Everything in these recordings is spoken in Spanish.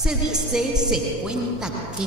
Se dice, se cuenta que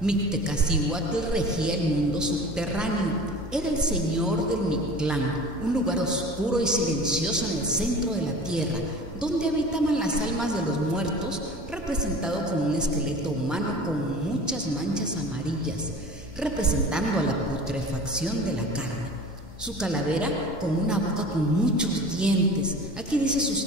Mictecacihuatl regía el mundo subterráneo. Era el señor del Mictlán, un lugar oscuro y silencioso en el centro de la tierra, donde habitaban las almas de los muertos, representado con un esqueleto humano con muchas manchas amarillas, representando a la putrefacción de la carne. Su calavera con una boca con muchos dientes. Aquí dice sus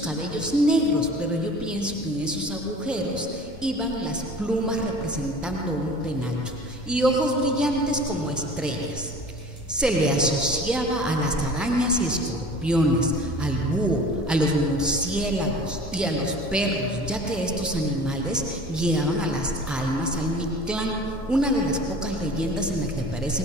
cabellos negros, pero yo pienso que en esos agujeros iban las plumas representando un penacho y ojos brillantes como estrellas. Se le asociaba a las arañas y escorpiones, al búho, a los murciélagos y a los perros, ya que estos animales guiaban a las almas al Mictlán, una de las pocas leyendas en la que aparece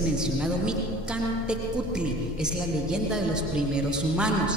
mencionado Micantecutli, es la leyenda de los primeros humanos,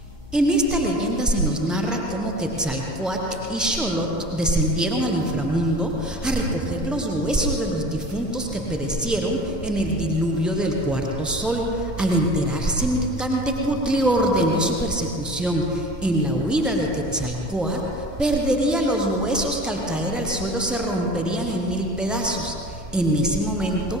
en esta leyenda se nos narra cómo Quetzalcoatl y Xolotl descendieron al inframundo a recoger los huesos de los difuntos que perecieron en el diluvio del cuarto sol. Al enterarse, Mircantecutli ordenó su persecución. En la huida de Quetzalcoatl, perdería los huesos que al caer al suelo se romperían en mil pedazos. En ese momento,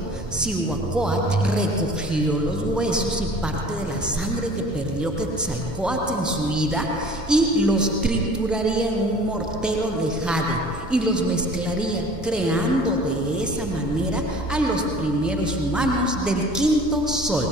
Cihuacóatl recogió los huesos y parte de la sangre que perdió Quetzalcoatl en su vida y los trituraría en un mortero de jade y los mezclaría, creando de esa manera a los primeros humanos del quinto sol.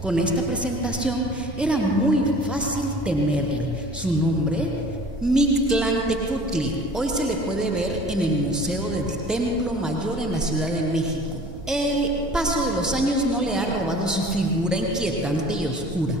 Con esta presentación era muy fácil temerle. Su nombre Mictlantecutli. Hoy se le puede ver en el Museo del Templo Mayor en la Ciudad de México. El paso de los años no le ha robado su figura inquietante y oscura.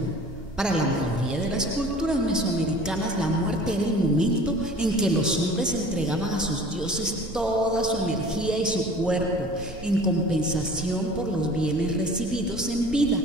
Para la mayoría de las culturas mesoamericanas, la muerte era el momento en que los hombres entregaban a sus dioses toda su energía y su cuerpo en compensación por los bienes recibidos en vida.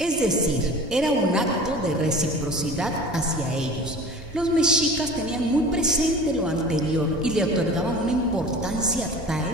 Es decir, era un acto de reciprocidad hacia ellos los mexicas tenían muy presente lo anterior y le otorgaban una importancia tal,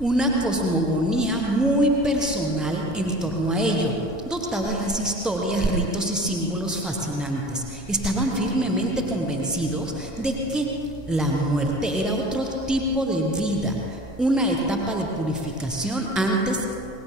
una cosmogonía muy personal en torno a ello, dotadas las historias, ritos y símbolos fascinantes. Estaban firmemente convencidos de que la muerte era otro tipo de vida, una etapa de purificación antes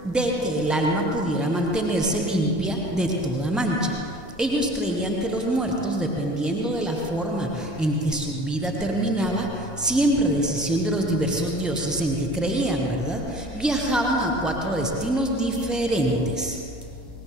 de que el alma pudiera mantenerse limpia de toda mancha. Ellos creían que los muertos, dependiendo de la forma en que su vida terminaba, siempre decisión de los diversos dioses en que creían, ¿verdad? Viajaban a cuatro destinos diferentes.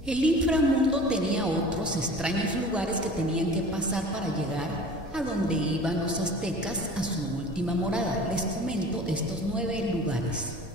El inframundo tenía otros extraños lugares que tenían que pasar para llegar a donde iban los aztecas a su última morada. Les comento estos nueve lugares.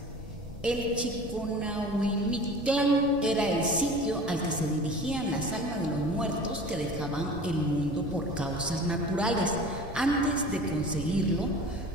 El Chiconahuimictlán era el sitio al que se dirigían las almas de los muertos que dejaban el mundo por causas naturales. Antes de conseguirlo,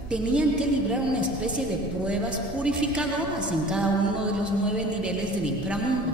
tenían que librar una especie de pruebas purificadoras en cada uno de los nueve niveles del inframundo,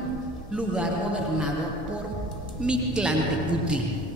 lugar gobernado por Mictlantecutli.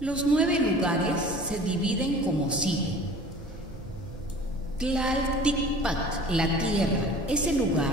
Los nueve lugares se dividen como sigue. Tlalticpac, la tierra, es el lugar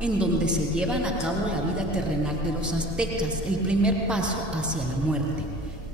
en donde se llevan a cabo la vida terrenal de los aztecas, el primer paso hacia la muerte.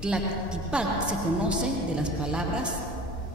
Tlaltipac se conoce de las palabras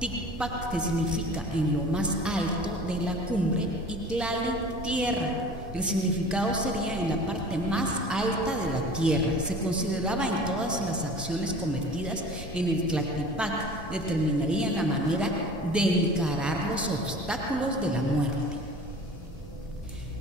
Ticpac, que significa en lo más alto de la cumbre, y Tlali, tierra. El significado sería en la parte más alta de la tierra. Se consideraba en todas las acciones cometidas en el Tlaltipac, determinarían la manera de encarar los obstáculos de la muerte.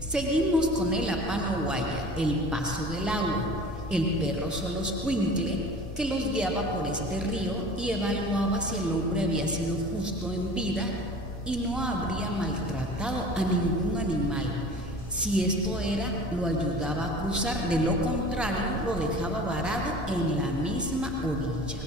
Seguimos con el Apanohuaya, el paso del agua, el perro Soloscuincle, que los guiaba por este río y evaluaba si el hombre había sido justo en vida y no habría maltratado a ningún animal. Si esto era, lo ayudaba a cruzar, de lo contrario, lo dejaba varado en la misma orilla.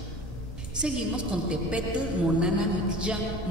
Seguimos con Tepetl, Monana,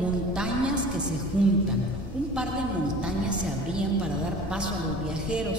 montañas que se juntan. Un par de montañas se abrían para dar paso a los viajeros,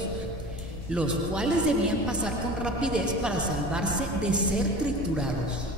los cuales debían pasar con rapidez para salvarse de ser triturados.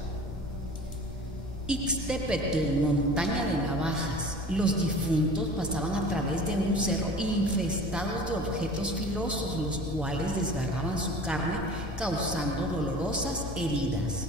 Ixtepetl, montaña de navajas. Los difuntos pasaban a través de un cerro infestado de objetos filosos, los cuales desgarraban su carne, causando dolorosas heridas.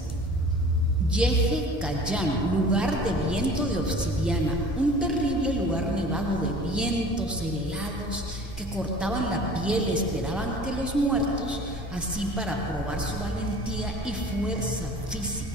Yeje Cayán, lugar de viento de obsidiana, un terrible lugar nevado de vientos helados cortaban la piel, esperaban que los muertos, así para probar su valentía y fuerza física.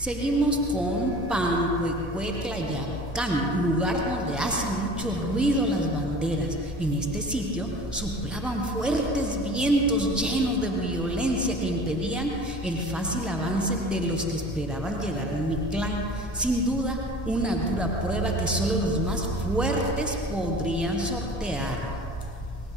Seguimos con Panhuecuetlayacán, lugar donde hacen mucho ruido las banderas. En este sitio soplaban fuertes vientos llenos de violencia que impedían el fácil avance de los que esperaban llegar al Mictlán. Sin duda, una dura prueba que solo los más fuertes podrían sortear.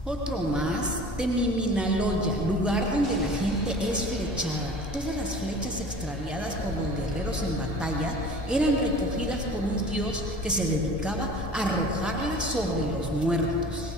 Otro más de Miminaloya, lugar donde la gente es flechada. Todas las flechas extraviadas por los guerreros en batalla eran recogidas por un dios que se dedicaba a arrojarlas sobre los muertos.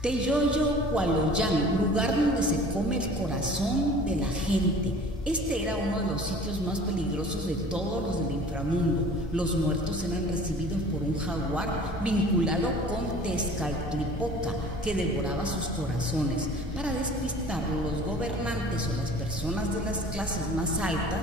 Teyoyo Hualoyán, lugar donde se come el corazón de la gente. Este era uno de los sitios más peligrosos de todos los del inframundo. Los muertos eran recibidos por un jaguar vinculado con Tezcatlipoca, que devoraba sus corazones. Para despistarlo, los gobernantes o las personas de las clases más altas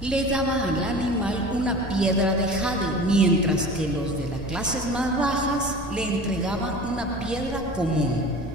le daban al animal una piedra de jade, mientras que los de las clases más bajas le entregaban una piedra común.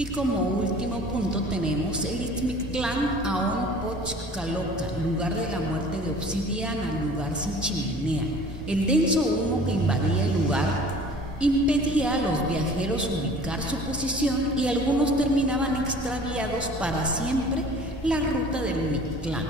Y como último punto tenemos el Itzmictlán Aonpochcaloca, lugar de la muerte de obsidiana, lugar sin chimenea. El denso humo que invadía el lugar impedía a los viajeros ubicar su posición y algunos terminaban extraviados para siempre la ruta del Mictlán.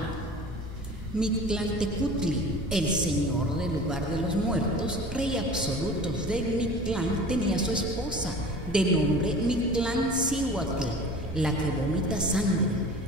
Mictlantecutli, el señor del lugar de los muertos, rey absoluto de Mictlán, tenía su esposa, de nombre Mictlán Cihuatl, la que vomita sangre,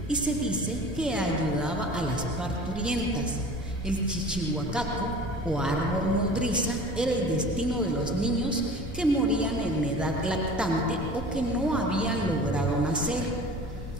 y se dice que ayudaba a las parturientas. El chichihuacaco o árbol nodriza era el destino de los niños que morían en edad lactante o que no habían logrado nacer.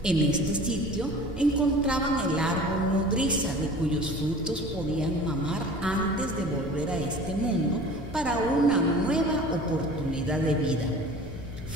En este sitio encontraban el árbol nodriza de cuyos frutos podían mamar antes de volver a este mundo para una nueva oportunidad de vida.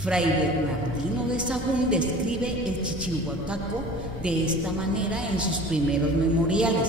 Fray Bernardino de Sagún describe el chichihuacaco de esta manera en sus primeros memoriales.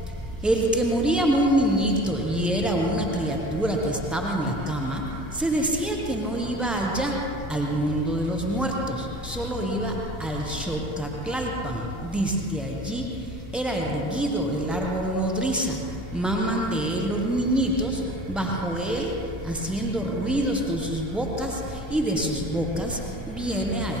El que moría muy niñito y era una criatura que estaba en la cama, se decía que no iba allá al mundo de los muertos, solo iba al Xocatlalpan. Desde allí era erguido el árbol nodriza, maman de él los niñitos, bajo él haciendo ruidos con sus bocas y de sus bocas viene a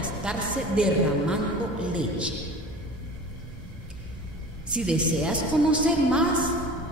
estarse derramando leche. Si deseas conocer más,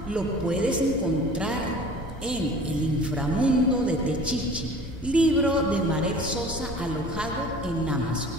lo puedes encontrar en El inframundo de Techichi, libro de Marek Sosa alojado en Amazon.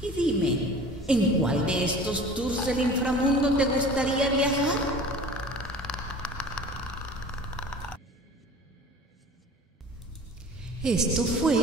Y dime, ¿en cuál de estos tours del inframundo te gustaría viajar? Esto fue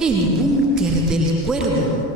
el búnker del cuervo.